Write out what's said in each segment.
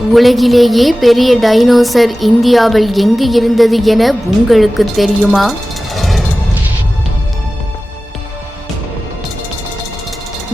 உலகிலேயே பெரிய டைனோசர் இந்தியாவில் எங்கு இருந்தது என உங்களுக்கு தெரியுமா?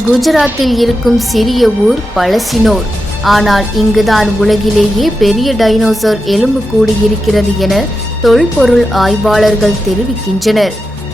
குஜராத்தில் இருக்கும் சிறிய ஊர் பழசினோர் ஆனால் இங்குதான் உலகிலேயே பெரிய டைனோசர் எலும்பு இருக்கிறது என தொல்பொருள் ஆய்வாளர்கள் தெரிவிக்கின்றனர்.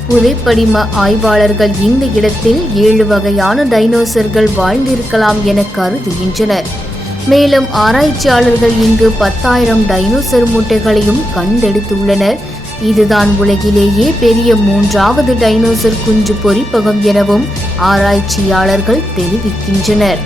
புதைப்படிம ஆய்வாளர்கள் இந்த இடத்தில் ஏழு வகையான டைனோசர்கள் வாழ்ந்திருக்கலாம் என கருதுகின்றனர். மேலும் ஆராய்ச்சியாளர்கள் இங்கு பத்தாயிரம் டைனோசர் முட்டைகளையும் கண்டெடுத்துள்ளனர். இதுதான் உலகிலேயே பெரிய மூன்றாவது டைனோசர் குஞ்சு பொறிப்பகம் எனவும் ஆராய்ச்சியாளர்கள் தெரிவிக்கின்றனர்.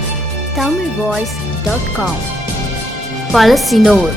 Tamil voice dot com. Balasinor.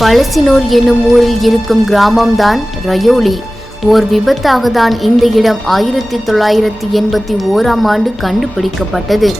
Balasinor என்னும் ஊரில் இருக்கும் கிராமம்தான் ரயோலி. ஓர் விபத்தாக தான் இந்த இடம் ஆயிரத்தி தொள்ளாயிரத்தி எண்பத்தி ஓராம் ஆண்டு கண்டுபிடிக்கப்பட்டது.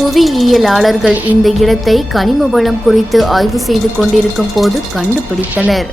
புவியியலாளர்கள் இந்த இடத்தை கனிம வளம் குறித்து ஆய்வு செய்து கொண்டிருக்கும் போது கண்டுபிடித்தனர்.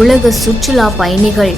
உலக சுற்றுலா பயணிகள்.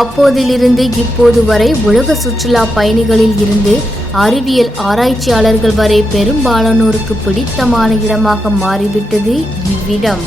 அப்போதிலிருந்து இப்போது வரை உலக சுற்றுலா பயணிகளில் இருந்து அறிவியல் ஆராய்ச்சியாளர்கள் வரை பெரும்பாலானோருக்கு பிடித்தமான இடமாக மாறிவிட்டது இவ்விடம்.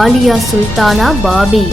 ஆலியா சுல்தானா பாபி.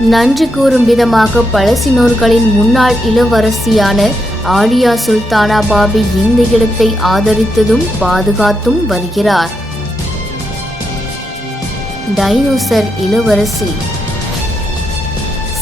நன்றி கூறும் விதமாக பழசினோர்களின் முன்னாள் இளவரசியான ஆலியா சுல்தானா பாபி இந்த இடத்தை ஆதரித்ததும் பாதுகாத்தும் வருகிறார். டைனோசர் இளவரசி.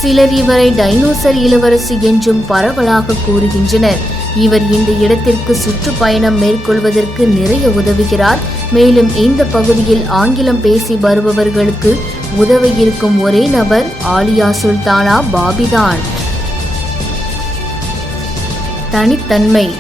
சிலர் இவரை டைனோசர் இளவரசி என்றும் பரவலாக கூறுகின்றனர். இவர் இந்த இடத்திற்கு சுற்றுப்பயணம் மேற்கொள்வதற்கு நிறைய உதவுகிறார். மேலும் இந்த பகுதியில் ஆங்கிலம் பேசி வருபவர்களுக்கு உதவ இருக்கும் ஒரே நபர் ஆலியா சுல்தானா பாபிதான். தனித்தன்மை.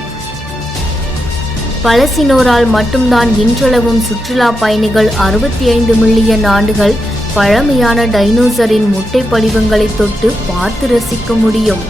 பழசினோரால் மட்டும்தான் இன்றளவும் சுற்றுலா பயணிகள் அறுபத்தி ஐந்து மில்லியன் ஆண்டுகள் பழமையான டைனோசரின் முட்டை படிவங்களை தொட்டு பார்த்து ரசிக்க முடியும்.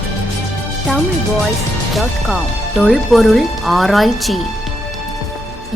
Tamil voice dot com. தொல்பொருள் ஆராய்ச்சி.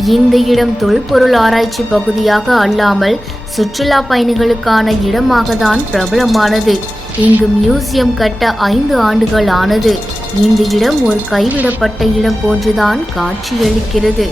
இந்த இடம் தொல்பொருள் ஆராய்ச்சி பகுதியாக அல்லாமல் சுற்றுலா பயணிகளுக்கான இடமாக தான் பிரபலமானது. இங்கு மியூசியம் கட்ட ஐந்து ஆண்டுகள் ஆனது. இந்த இடம் ஒரு கைவிடப்பட்ட இடம் போன்றுதான் காட்சியளிக்கிறது.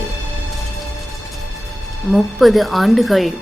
முப்பது ஆண்டுகள்.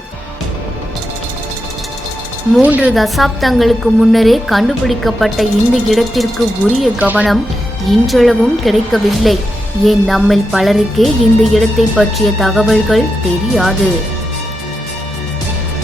மூன்று தசாப்தங்களுக்கு முன்னரே கண்டுபிடிக்கப்பட்ட இந்த இடத்திற்கு உரிய கவனம் இன்றளவும் கிடைக்கவில்லை. ஏன் நம்மில் பலருக்கே இந்த இடத்தை பற்றிய தகவல்கள் தெரியாது.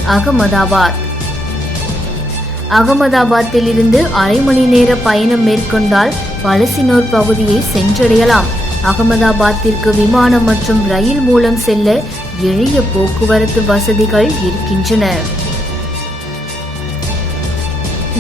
அகமதாபாத். அகமதாபாத்தில் இருந்து அரை மணி நேர பயணம் மேற்கொண்டால் பலசினோர் பகுதியை சென்றடையலாம். அகமதாபாத்திற்கு விமானம் மற்றும் ரயில் மூலம் செல்ல எளிய போக்குவரத்து வசதிகள் இருக்கின்றன.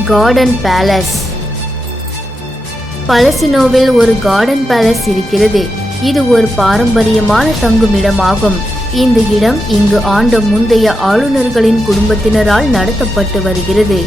கார்டன் பேலஸ் பலசினோவில் ஒரு கார்டன் பேலஸ் இருக்கிறது. இது ஒரு பாரம்பரியமான தங்குமிடமாகும் இந்த இடம் இங்கு ஆண்ட முந்தைய ஆளுநர்களின் குடும்பத்தினரால் நடத்தப்பட்டு வருகிறது.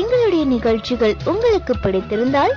எங்களுடைய நிகழ்ச்சிகள் உங்களுக்கு பிடித்திருந்தால்